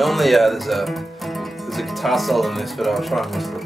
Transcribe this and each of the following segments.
uh, there's a there's a guitar solo in this, but I'll try and whistle it.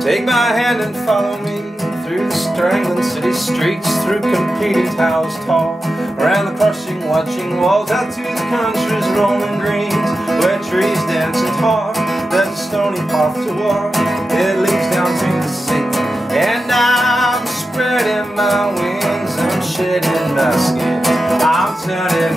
Take my hand and follow me through the strangling city streets, through competing towers tall, around the crushing, watching walls, out to the country's rolling greens, where trees dance and talk. There's a stony path to walk, it leads down to the sea, and I'm spreading my wings,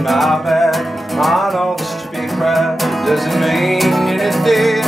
my back on all the stupid crap. Doesn't mean anything,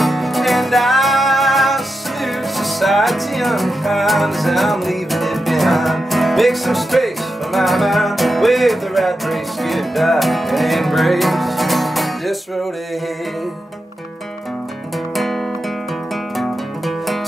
and I salute society unkind as I'm leaving it behind. Make some space for my mind, wave the rat race goodbye, and embrace this road ahead.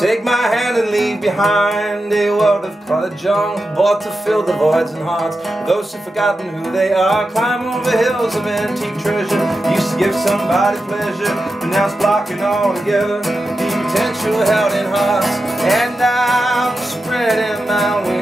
Take my hand and leave behind a world of cluttered junk Bought to fill the voids and hearts of those who've forgotten who they are. Climb over hills of antique treasure. Used to give somebody pleasure But now it's blocking all together The potential held in hearts. And I'm spreading my wings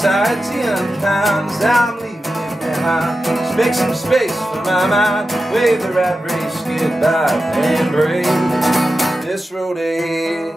society unkind As I'm leaving it behind. Just make some space for my mind. Wave the rat race goodbye And embrace. This road ahead.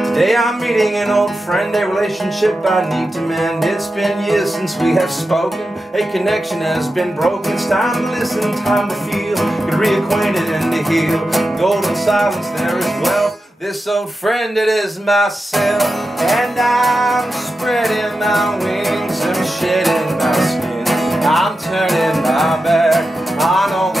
Today I'm meeting an old friend, a relationship I need to mend. It's been years since we have spoken, a connection has been broken. It's time to listen, time to feel, get reacquainted and to heal. Golden silence, there is wealth. This old friend, it is myself, and I'm spreading my wings, I'm shedding my skin. I'm turning my back on all the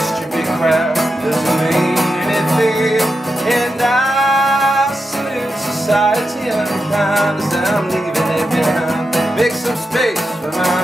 stupid crap, doesn't mean anything, and I salute society unkind as I'm leaving it behind. Make some space for my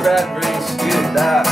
rat race goodbye, and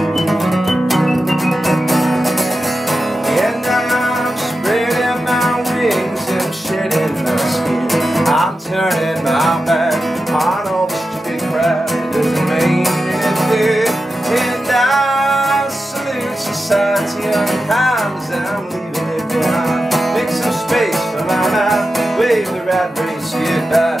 I'm turning my back on all the stupid crap. It doesn't mean anything. And I salute society unkind as I'm leaving it behind. Make some space for my mind. Wave the rat race goodbye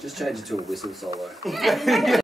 Just change it to a whistle solo.